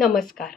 नमस्कार.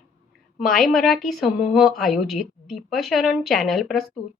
माय मराठी समूह आयोजित दीपशरण चॅनल प्रस्तुत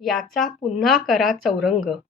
याचा पुन्हा करा चौरंग.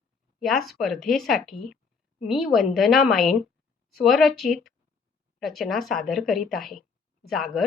या स्पर्धेसाठी मी वंदना माइंड स्वरचित रचना सादर करीत आहे. जागर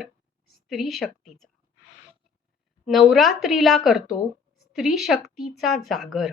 स्त्री शक्तीचा. नवरात्रीला करतो स्त्री शक्तीचा जागर.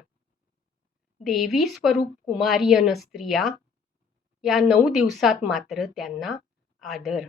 देवी स्वरूप कुमारियन स्त्रिया या नऊ दिवसात मात्र त्यांना आदर.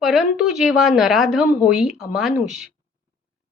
परंतु जेव्हा नराधम होई अमानुष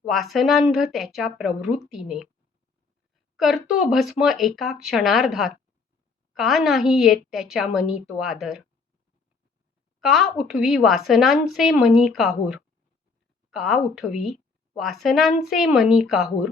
वासनांध त्याच्या प्रवृत्तीने. करतो भस्म एका क्षणार्धात का नाही येत त्याच्या मनी तो आदर? का उठवी वासनांचे मनी काहूर? का उठवी वासनांचे मनी काहूर?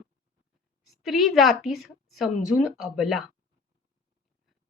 स्त्री जातीस समजून अबला.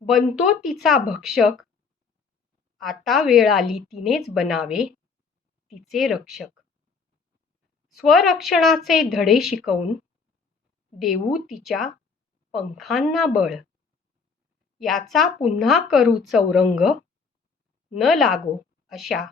बनतो तिचा भक्षक आता वेळ आली तिनेच बनावे. तिचे रक्षक. स्वरक्षणाचे धडे शिकवून देऊ तिच्या पंखांना बळ. याचा पुन्हा करू चौरंग न लागो अशा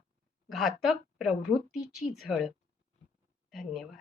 घातक प्रवृत्तीची झळ. धन्यवाद.